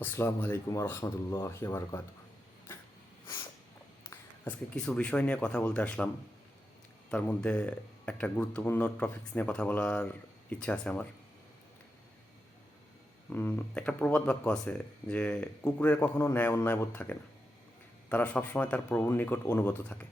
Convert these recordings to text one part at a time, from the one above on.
আসসালামু আলাইকুম রহমতুল্লাহ বারকাত আজকে কিছু বিষয় নিয়ে কথা বলতে আসলাম। তার মধ্যে একটা গুরুত্বপূর্ণ টপিকস নিয়ে কথা বলার ইচ্ছা আছে আমার। একটা প্রবাদ বাক্য আছে যে, কুকুরের কখনো ন্যায় অন্যায়বোধ থাকে না। তারা সবসময় তার প্রভুর নিকট অনুগত থাকে।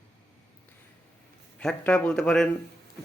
ফ্যাক্টটা বলতে পারেন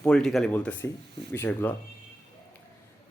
পলিটিক্যালি বলতেছি বিষয়গুলো।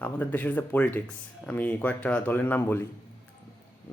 আমাদের দেশের যে পলিটিক্স আমি কয়েকটা দলের নাম বলি।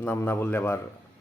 নাম না বললে আবার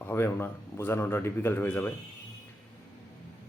হবেও না, বোঝানোটা ডিফিকাল্ট হয়ে যাবে।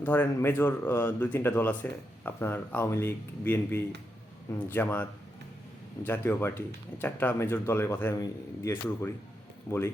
ধরেন মেজর দুই তিনটা দল আছে, আপনার আওয়ামী লীগ বিএনপি জামাত, জাতীয় পার্টি চারটা মেজর দলের কথাই আমি দিয়ে শুরু করি, বলি।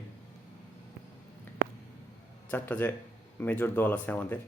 চারটা যে মেজর দল আছে আমাদের,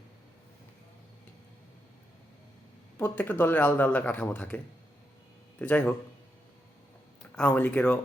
প্রত্যেকটা দলের আলাদা আলাদা কাঠামো থাকে। তো যাই হোক, আওয়ামী লীগেরও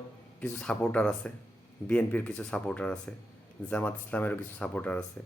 কিছু সাপোর্টার আছে। বিএনপির কিছু সাপোর্টার আছে, জামাত ইসলামেরও কিছু সাপোর্টার আছে।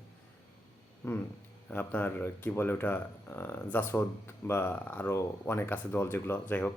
হুম, আপনার কি বলে ওটা জাসদ বা আরও অনেক আছে দল যেগুলো, যাই হোক।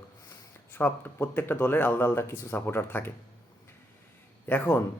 সব, প্রত্যেকটা দলের আলাদা আলাদা কিছু সাপোর্টার থাকে। এখন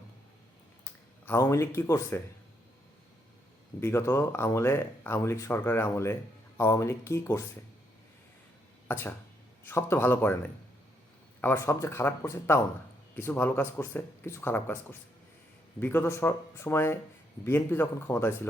আওয়ামী লীগ কী করছে? বিগত আমলে, আওয়ামী লীগ সরকারের আমলে আওয়ামী লীগ কী করছে? আচ্ছা সব তো ভালো করে নাই। আবার সব যে খারাপ করছে তাও না। কিছু ভালো কাজ করছে, কিছু খারাপ কাজ করছে। বিগত সময়ে বিএনপি যখন ক্ষমতায় ছিল,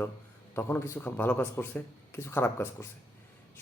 তখনও কিছু ভালো কাজ করছে, কিছু খারাপ কাজ করছে।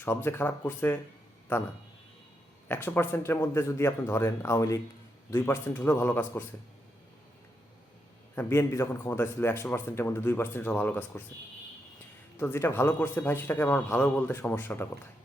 সব যে খারাপ করছে, তা না। একশো পার্সেন্টের মধ্যে যদি আপনি ধরেন আওয়ামী লীগ, দুই পার্সেন্ট হলেও ভালো কাজ করছে। হ্যাঁ বিএনপি যখন ক্ষমতায় ছিল, একশো পার্সেন্টের মধ্যে দুই পার্সেন্ট ভালো কাজ করছে। তো যেটা ভালো করছে ভাই, সেটাকে আমার ভালো বলতে সমস্যাটা কোথায়?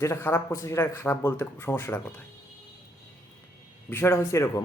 যেটা খারাপ করছে, সেটাকে খারাপ বলতে সমস্যাটা কোথায়? বিষয়টা হচ্ছে এরকম,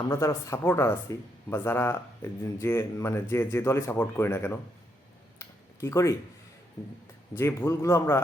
আমরা যারা সাপোর্টার আছি বা যারা যে মানে যে যে দলই সাপোর্ট করি না কেন, কি করি? যে ভুলগুলো আমরা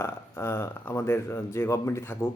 আমাদের যে গভর্নমেন্টে থাকুক,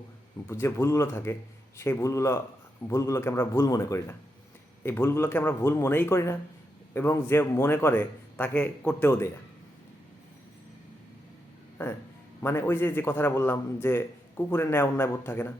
যে ভুলগুলো থাকে, সেই ভুলগুলো, ভুলগুলোকে আমরা ভুল মনে করি না। এই ভুলগুলোকে আমরা ভুল মনেই করি না এবং যে মনে করে তাকে করতেও দেয় না। হ্যাঁ? মানে ওই যে যে কথাটা বললাম যে কুকুরের ন্যায় অন্যায় বোধ থাকে না।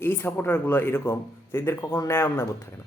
এই সাপোর্টারগুলো এরকম যে এদের কখনো ন্যায় অন্যায় বোধ থাকে না।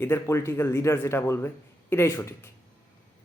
এদের পলিটিক্যাল লিডার যেটা বলবে, এটাই সঠিক।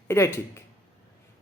এটাই ঠিক।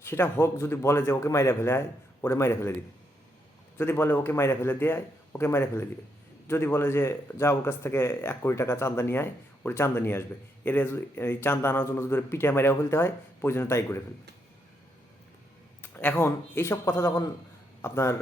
সেটা হোক যদি বলে যে ওকে মাইরা ফেলে আয়, ওরে মাইরা ফেলে দিবে। যদি বলে ওকে মাইরা ফেলে দিয়ে আয়, ওকে মাইরা ফেলে দিবে। যদি বলে যে যা ওর কাছ থেকে এক কোটি টাকা চান্দা নিয়ে আয়, ওর চান্দা নিয়ে আসবে। এর এই চান্দা আনার জন্য যদি পিঠে মাইরাও ফেলতে হয়, প্রয়োজনে তাই করে ফেলবে। এখন এইসব কথা যখন আপনার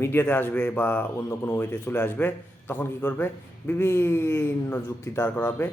মিডিয়াতে আসবে বা অন্য কোনো ওয়েতে চলে আসবে, তখন কি করবে? বিভিন্ন যুক্তি দাঁড় করাবে।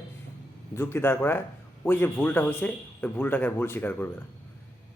যুক্তি দাঁড় করায় ওই যে ভুলটা হয়েছে, ওই ভুলটাকে ভুল স্বীকার করবে না।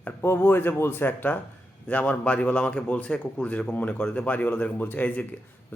আর প্রভু এই যে বলছে একটা, যে আমার বাড়িওয়ালা আমাকে বলছে, কুকুর যেরকম মনে করে, যে বাড়িওয়ালা যেরকম বলছে, এই যে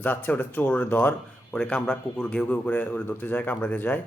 যাচ্ছে ওটা চোর, ওরে ধর, ওরে কামড়া, কুকুর ঘেউ ঘেউ করে ওরে ধরতে যায়, কামড়াতে যায়।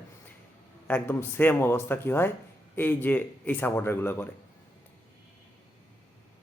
একদম সেম অবস্থা কি হয়? এই যে এই সাপোর্টারগুলো করে।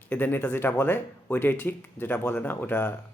এদের নেতা যেটা বলে, ওইটাই ঠিক, যেটা বলে না, ওটা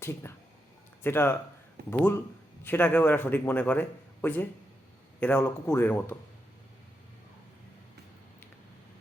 ঠিক না। যেটা ভুল, সেটাকেও এরা সঠিক মনে করে। ওই যে, এরা হলো কুকুরের মতো।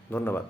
ধন্যবাদ।